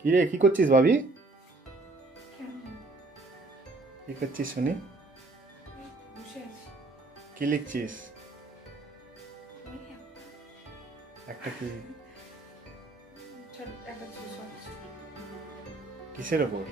কি রে কি করছিস ভাবি? কি করছিস শুনি? কি লিখছিস? একটা কি? কিসের ওপর?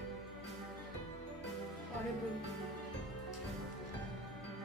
পরে বলব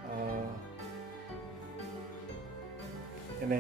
আহ, এখানে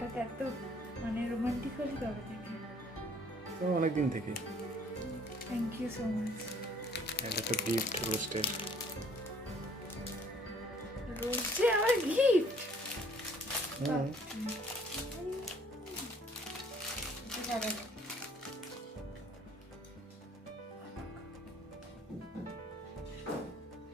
হঠাৎ এত মানে রোমান্টিক হলি কবে থেকে? অনেক দিন থেকে। থ্যাংক ইউ সো মাচ এটা তো গিফট রোস্টের রোজে আমার গিফট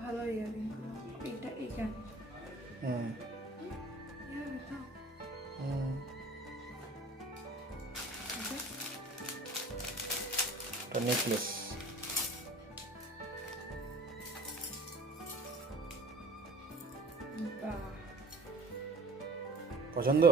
ভালো ইয়ারিং। এটা এখানে। হুম এটা নেকলেস পছন্দ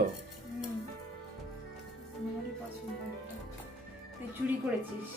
তুই চুরি করেছিস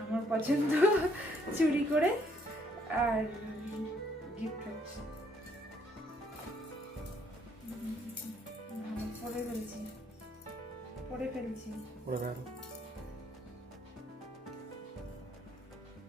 আমার পছন্দ চুরি করে আর গিফট হচ্ছে পরে ফেলছি পরে ফেলছি পরে বেরো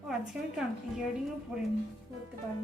ও আজকে আমি কান ইয়ারিংও পরিনি পরতে পারব।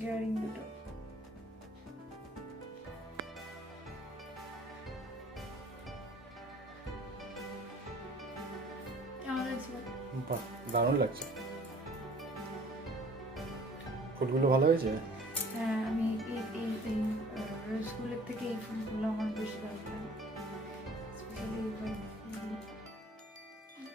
ইয়ারিং দুটো। দারুণ লাগছে। ফুলগুলো ভালো হয়েছে? হ্যাঁ আমি এই এই এই স্কুলের থেকে এই ফুলগুলো আমার বেশি ভালো লাগে।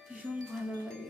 ভীষণ ভালো লাগে।